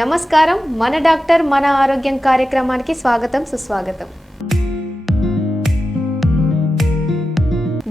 నమస్కారం. మన డాక్టర్ మన ఆరోగ్యం కార్యక్రమానికి స్వాగతం సుస్వాగతం.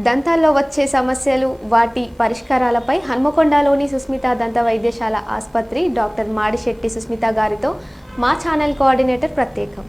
దంతాల్లో వచ్చే సమస్యలు వాటి పరిష్కారాలపై హన్మకొండలోని సుస్మిత దంత వైద్యశాల ఆసుపత్రి డాక్టర్ మాడిశెట్టి సుస్మిత గారితో మా ఛానల్ కోఆర్డినేటర్ ప్రత్యేకం.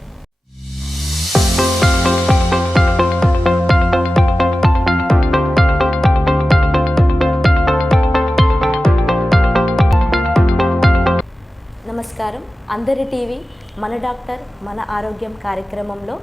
నమస్కారం. అందరి టీవీ మన డాక్టర్ మన ఆరోగ్యం కార్యక్రమంలో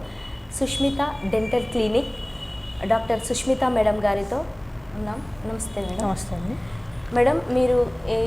Sushmita dental clinic. Doctor Sushmita madam గారితో ఉన్నాం. నమస్తే మేడం. నమస్తే అండి. మేడం మీరు ఈ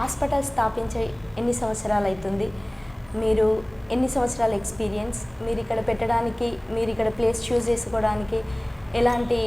హాస్పిటల్ స్థాపించి ఎన్ని సంవత్సరాలు అవుతుంది? మీరు ఎన్ని సంవత్సరాల ఎక్స్పీరియన్స్? మీరు ఇక్కడ పెట్టడానికి మీరు ఇక్కడ ప్లేస్ చూస్ చేసుకోవడానికి ఎలాంటి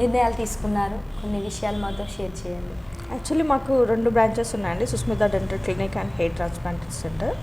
నిర్ణయాలు తీసుకున్నారు? కొన్ని విషయాలు మాతో షేర్ చేయండి. యాక్చువల్లీ మాకు రెండు బ్రాంచెస్ ఉన్నాయండి. Susmita dental clinic and hair transplant centre.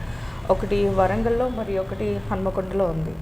ఒకటి వరంగల్లో మరి ఒకటి హన్మకొండలో ఉంది.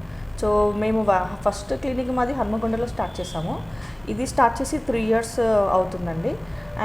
సో మేము ఫస్ట్ క్లినిక్ మాది హన్మకొండలో స్టార్ట్ చేసాము. ఇది స్టార్ట్ చేసి త్రీ ఇయర్స్ అవుతుందండి.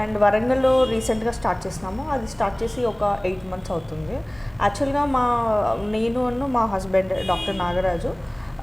అండ్ వరంగల్లో రీసెంట్గా స్టార్ట్ చేసినాము. అది స్టార్ట్ చేసి ఒక ఎయిట్ మంత్స్ అవుతుంది. యాక్చువల్గా మా నేను అన్ను మా హస్బెండ్ డాక్టర్ నాగరాజు.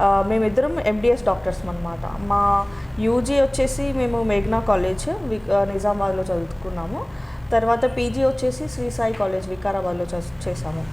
మేమిద్దరం ఎండిఎస్ డాక్టర్స్ అనమాట మా యూజీ వచ్చేసి మేము మేఘ్నా కాలేజ్ వి- నిజామాబాద్లో చదువుకున్నాము. తర్వాత పీజీ వచ్చేసి శ్రీ సాయి కాలేజ్ వికారాబాద్లో చ- చేశాము.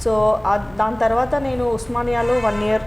సో దాని తర్వాత నేను ఉస్మానియాలో వన్ ఇయర్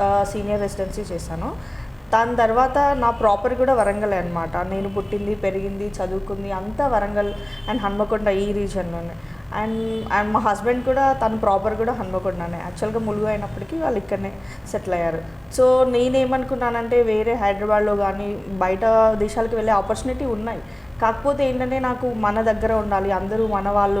సీనియర్ రెసిడెన్సీ చేశాను. దాని తర్వాత నా ప్రాపర్ కూడా వరంగల్ అనమాట నేను పుట్టింది పెరిగింది చదువుకుంది అంతా వరంగల్ అండ్ హన్మకొండ ఈ రీజన్లోనే అండ్ అండ్ మా హస్బెండ్ కూడా తను ప్రాపర్ కూడా హన్మకొండనే. యాక్చువల్గా ములుగు అయినప్పటికీ వాళ్ళు ఇక్కడనే సెటిల్ అయ్యారు. సో నేనేమనుకున్నానంటే వేరే హైదరాబాద్లో కానీ బయట దేశాలకు వెళ్ళే ఆపర్చునిటీ ఉన్నాయి. కాకపోతే ఏంటంటే నాకు మన దగ్గర ఉండాలి అందరూ మన వాళ్ళు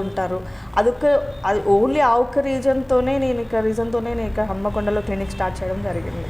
ఉంటారు. అదొక అది ఓన్లీ ఆ ఒక్క రీజన్తోనే నేను ఇక్కడ రీజన్తోనే నేను ఇక్కడ హన్మకొండలో క్లినిక్ స్టార్ట్ చేయడం జరిగింది.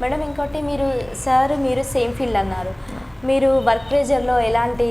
మేడం ఇంకోటి మీరు సార్ మీరు సేమ్ ఫీల్డ్ అన్నారు. మీరు వర్క్ ప్రెజర్లో ఎలాంటి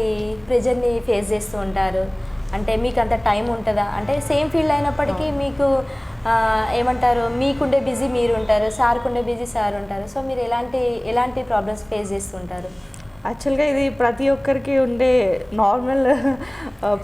ప్రెజర్ని ఫేస్ చేస్తూ ఉంటారు? అంటే మీకు అంత టైం ఉంటుందా? అంటే సేమ్ ఫీల్డ్ అయినప్పటికీ మీకు ఏమంటారు మీకుండే బిజీ మీరు ఉంటారు సార్కుండే బిజీ సార్ ఉంటారు సో మీరు ఎలాంటి ఎలాంటి ప్రాబ్లమ్స్ ఫేస్ చేస్తుంటారు? యాక్చువల్గా ఇది ప్రతి ఒక్కరికి ఉండే నార్మల్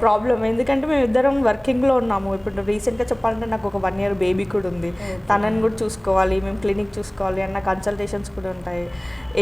ప్రాబ్లం ఎందుకంటే మేము ఇద్దరం వర్కింగ్లో ఉన్నాము. ఇప్పుడు రీసెంట్గా చెప్పాలంటే నాకు ఒక వన్ ఇయర్ బేబీ కూడా ఉంది. తనని కూడా చూసుకోవాలి మేము క్లినిక్ చూసుకోవాలి అన్న కన్సల్టేషన్స్ కూడా ఉంటాయి.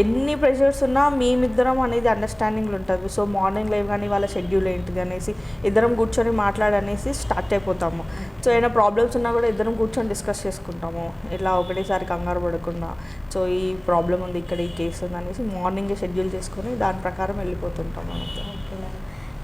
ఎన్ని ప్రెషర్స్ ఉన్నా మేమిద్దరం అనేది అండర్స్టాండింగ్లో ఉంటుంది సో మార్నింగ్ లేవ్ కానీ వాళ్ళ షెడ్యూల్ ఏంటిది అనేసి ఇద్దరం కూర్చొని మాట్లాడనేసి స్టార్ట్ అయిపోతాము. సో ఏమైనా ప్రాబ్లమ్స్ ఉన్నా కూడా ఇద్దరం కూర్చొని డిస్కస్ చేసుకుంటాము. ఇట్లా ఒకటేసారి కంగారు పడకుండా. సో ఈ ప్రాబ్లం ఉంది ఇక్కడ ఈ కేసు ఉంది అనేసి మార్నింగే షెడ్యూల్ చేసుకొని దాని ప్రకారం వెళ్ళిపోతుంటాం ఓకే మేడం.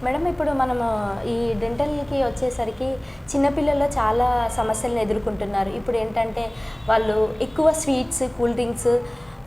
మేడం ఇప్పుడు మనము ఈ డెంటల్కి వచ్చేసరికి చిన్నపిల్లల్లో చాలా సమస్యలను ఎదుర్కొంటున్నారు. ఇప్పుడు ఏంటంటే వాళ్ళు ఎక్కువ స్వీట్స్ కూల్ డ్రింక్స్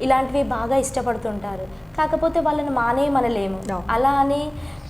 ఇలాంటివి బాగా ఇష్టపడుతుంటారు. కాకపోతే వాళ్ళని మానేయమనలేము. అలా అని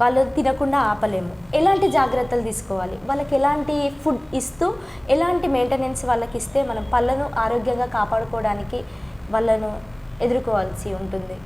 వాళ్ళు తినకుండా ఆపలేము. ఎలాంటి జాగ్రత్తలు తీసుకోవాలి? వాళ్ళకి ఎలాంటి ఫుడ్ ఇస్తూ ఎలాంటి మెయింటెనెన్స్ వాళ్ళకి ఇస్తే మనం పళ్ళను ఆరోగ్యంగా కాపాడుకోవడానికి వాళ్ళను ఎదుర్కోవాల్సి ఉంటుంది.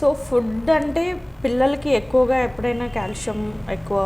సో ఫుడ్ అంటే పిల్లలకి ఎక్కువగా ఎప్పుడైనా కాల్షియం ఎక్కువ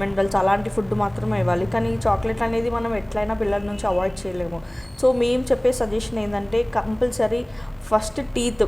మినరల్స్ అలాంటి ఫుడ్ మాత్రమే ఇవ్వాలి. కానీ చాక్లెట్ అనేది మనం ఎట్లయినా పిల్లల నుంచి అవాయిడ్ చేయలేము. సో మేము చెప్పే సజెషన్ ఏంటంటే కంపల్సరీ ఫస్ట్ టీత్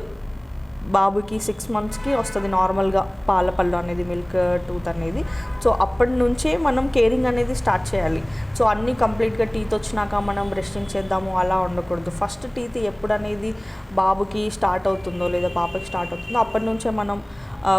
బాబుకి సిక్స్ మంత్స్కి వస్తుంది నార్మల్గా పాల పళ్ళు అనేది మిల్క్ టూత్ అనేది. సో అప్పటి నుంచే మనం కేరింగ్ అనేది స్టార్ట్ చేయాలి. సో అన్నీ కంప్లీట్గా టీత్ వచ్చినాక మనం బ్రషింగ్ చేద్దాము అలా ఉండకూడదు. ఫస్ట్ టీత్ ఎప్పుడు అనేది బాబుకి స్టార్ట్ అవుతుందో లేదా పాపకి స్టార్ట్ అవుతుందో అప్పటి నుంచే మనం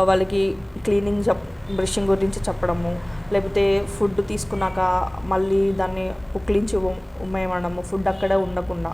వాళ్ళకి క్లీనింగ్ చెప్ బ్రషింగ్ గురించి చెప్పడము లేకపోతే ఫుడ్ తీసుకున్నాక మళ్ళీ దాన్ని పుక్లించి ఉమ్- ఉమ్మేయడము ఫుడ్ అక్కడే ఉండకుండా.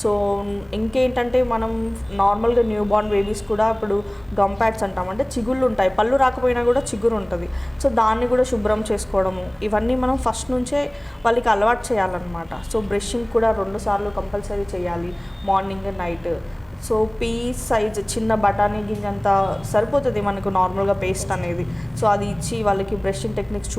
సో ఇంకేంటంటే మనం నార్మల్గా న్యూ బార్న్ బేబీస్ కూడా ఇప్పుడు గమ్ ప్యాడ్స్ అంటాం. అంటే చిగుళ్ళు ఉంటాయి. పళ్ళు రాకపోయినా కూడా చిగురు ఉంటుంది. సో దాన్ని కూడా శుభ్రం చేసుకోవడము. ఇవన్నీ మనం ఫస్ట్ నుంచే వాళ్ళకి అలవాటు చేయాలన్నమాట. సో బ్రషింగ్ కూడా రెండు సార్లు కంపల్సరీ చేయాలి. Morning night. So pea size చిన్న బఠానీ గింజ అంత సరిపోతుంది మనకు నార్మల్గా పేస్ట్ అనేది. సో అది ఇచ్చి వాళ్ళకి బ్రషింగ్ టెక్నిక్స్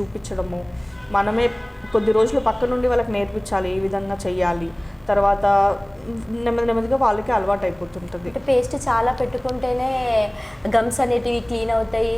చూపించడము. మనమే కొద్ది రోజులు పక్క నుండి వాళ్ళకి నేర్పించాలి. ఏ విధంగా చేయాలి తర్వాత నెమ్మది నెమ్మదిగా వాళ్ళకి అలవాటు అయిపోతుంటుంది. అంటే పేస్ట్ చాలా పెట్టుకుంటేనే గమ్స్ అనేటివి క్లీన్ అవుతాయి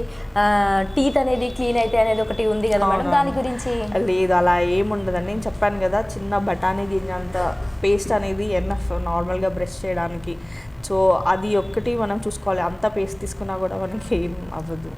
టీత్ అనేది క్లీన్ అవుతాయి అనేది ఒకటి ఉంది కదా మేడం. దాని గురించి? లేదు అలా ఏముండదండి నేను చెప్పాను కదా చిన్న బఠానీ గింజంత పేస్ట్ అనేది ఎన్ఎఫ్ నార్మల్గా బ్రష్ చేయడానికి. సో అది ఒక్కటి మనం చూసుకోవాలి. అంత పేస్ట్ తీసుకున్నా కూడా మనకి ఏం అవ్వదు.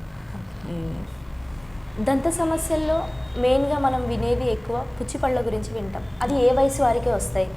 దంత సమస్యల్లో మెయిన్గా మనం వినేది ఎక్కువ పుచ్చిపళ్ళ గురించి వింటాం. అది ఏ వయసు వారికే వస్తాయి?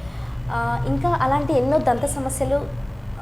ఇంకా అలాంటి ఎన్నో దంత సమస్యలు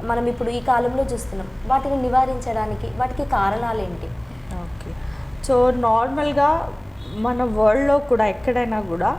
మనం ఇప్పుడు ఈ కాలంలో చూస్తున్నాం. వాటిని నివారించడానికి వాటికి కారణాలు ఏంటి ఓకే. సో నార్మల్గా మన వరల్డ్లో కూడా ఎక్కడైనా కూడా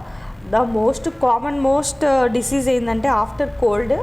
the most common most disease ఏంటంటే ఆఫ్టర్ కోల్డ్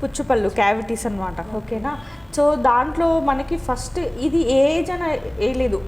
పుచ్చుపళ్ళు క్యావిటీస్ అనమాట ఓకేనా? సో దాంట్లో మనకి ఫస్ట్ ఇది ఏ ఏజ్ అని ఏ లేదు.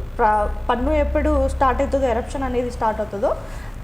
పన్ను ఎప్పుడు స్టార్ట్ అవుతుందో ఎరప్షన్ అనేది స్టార్ట్ అవుతుందో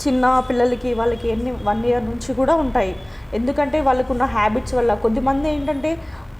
చిన్న పిల్లలకి వాళ్ళకి ఎన్ని వన్ ఇయర్ నుంచి కూడా ఉంటాయి. ఎందుకంటే వాళ్ళకున్న హ్యాబిట్స్ వల్ల కొద్దిమంది ఏంటంటే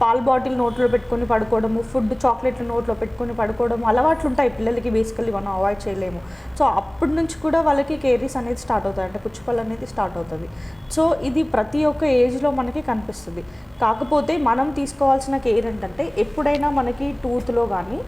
పాల్ బాటిల్ నోట్లో పెట్టుకొని పడుకోవడము ఫుడ్ చాక్లెట్లు నోట్లో పెట్టుకొని పడుకోవడం అలవాట్లు ఉంటాయి పిల్లలకి బేసికల్లీ మనం అవాయిడ్ చేయలేము. సో అప్పటి నుంచి కూడా వాళ్ళకి కేరీస్ అనేది స్టార్ట్ అవుతుంది అంటే పుచ్చిపళ్ళు అనేది స్టార్ట్ అవుతుంది. సో ఇది ప్రతి ఒక్క ఏజ్లో మనకి కనిపిస్తుంది. కాకపోతే మనం తీసుకోవాల్సిన కేర్ ఏంటంటే ఎప్పుడైనా మనకి టూత్లో కానీ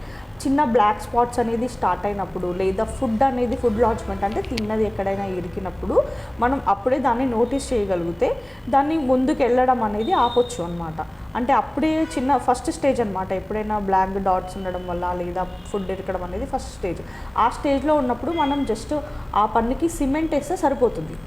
చిన్న బ్లాక్ స్పాట్స్ అనేది స్టార్ట్ అయినప్పుడు లేదా ఫుడ్ అనేది ఫుడ్ లాడ్జ్మెంట్ అంటే తిన్నది ఎక్కడైనా ఇరికినప్పుడు మనం అప్పుడే దాన్ని నోటీస్ చేయగలిగితే దాన్ని ముందుకు వెళ్ళడం అనేది ఆపొచ్చు అనమాట అంటే అప్పుడే చిన్న ఫస్ట్ స్టేజ్ అనమాట ఎప్పుడైనా బ్లాక్ డాట్స్ ఉండడం వల్ల లేదా ఫుడ్ ఇరకడం అనేది ఫస్ట్ స్టేజ్ ఆ స్టేజ్లో ఉన్నప్పుడు మనం జస్ట్ ఆ పన్నుకి సిమెంట్ వేస్తే సరిపోతుంది.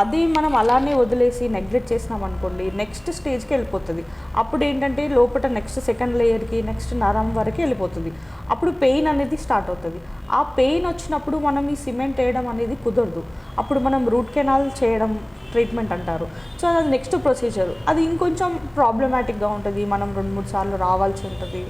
అది మనం అలానే వదిలేసి నెగ్లెక్ట్ చేసినాం అనుకోండి నెక్స్ట్ స్టేజ్కి వెళ్ళిపోతుంది. అప్పుడు ఏంటంటే లోపల నెక్స్ట్ సెకండ్ లేయర్కి నెక్స్ట్ నరం వరకు వెళ్ళిపోతుంది. అప్పుడు పెయిన్ అనేది స్టార్ట్ అవుతుంది. ఆ పెయిన్ వచ్చినప్పుడు మనం ఈ సిమెంట్ వేయడం అనేది కుదరదు. అప్పుడు మనం రూట్ కెనాల్ చేయడం ట్రీట్మెంట్ అంటారు. సో అది నెక్స్ట్ ప్రొసీజర్ అది ఇంకొంచెం ప్రాబ్లమాటిక్గా ఉంటుంది. మనం రెండు మూడు సార్లు రావాల్సి ఉంటుంది.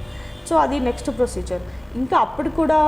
సో అది నెక్స్ట్ ప్రొసీజర్ ఇంకా అప్పుడు కూడా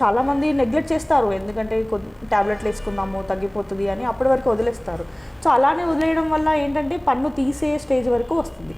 చాలామంది నెగ్లెక్ట్ చేస్తారు. ఎందుకంటే కొద్ది టాబ్లెట్లు వేసుకుందాము తగ్గిపోతుంది అని అప్పటి వరకు వదిలేస్తారు. సో అలానే వదిలేయడం వల్ల ఏంటంటే పన్ను తీసే స్టేజ్ వరకు వస్తుంది.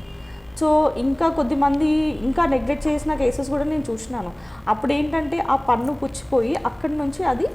సో ఇంకా కొద్దిమంది ఇంకా నెగ్లెక్ట్ చేసిన కేసెస్ కూడా నేను చూసినాను. అప్పుడు ఏంటంటే ఆ పన్ను పుచ్చిపోయి అక్కడి నుంచి అది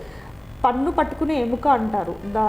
పన్ను పట్టుకునే ఎముక అంటారు. ద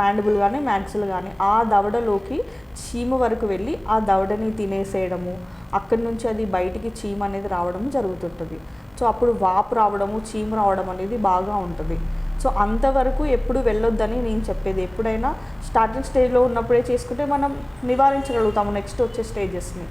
మ్యాండిబుల్ కానీ మ్యాక్సిల్ కానీ ఆ దవడలోకి చీమ వరకు వెళ్ళి ఆ దవడని తినేసేయడము అక్కడి నుంచి అది బయటికి చీమ అనేది రావడం జరుగుతుంటుంది. సో అప్పుడు వాపు రావడము చీమ రావడం అనేది బాగా ఉంటుంది. సో అంతవరకు ఎప్పుడు వెళ్ళొద్దని నేను చెప్పేది. ఎప్పుడైనా స్టార్టింగ్ స్టేజ్లో ఉన్నప్పుడే చేసుకుంటే మనం నివారించగలుగుతాము నెక్స్ట్ వచ్చే స్టేజెస్ని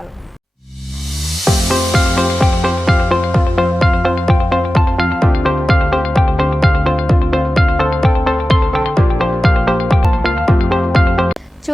అలా.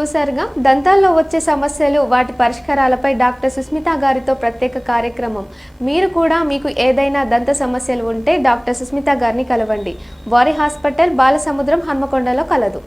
చూశారుగా దంతాల్లో వచ్చే సమస్యలు వాటి పరిష్కారాలపై డాక్టర్ సుస్మిత గారితో ప్రత్యేక కార్యక్రమం. మీరు కూడా మీకు ఏదైనా దంత సమస్యలు ఉంటే డాక్టర్ సుస్మిత గారిని కలవండి. వారి హాస్పిటల్ బాలసముద్రం హన్మకొండలో కలదు.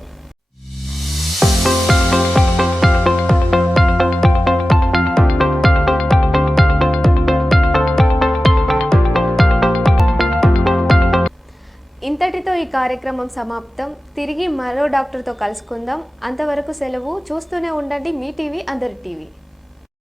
కార్యక్రమం సమాప్తం. తిరిగి మరో డాక్టర్తో కలుసుకుందాం. అంతవరకు సెలవు. చూస్తూనే ఉండండి మీ టీవీ అందరి టీవీ.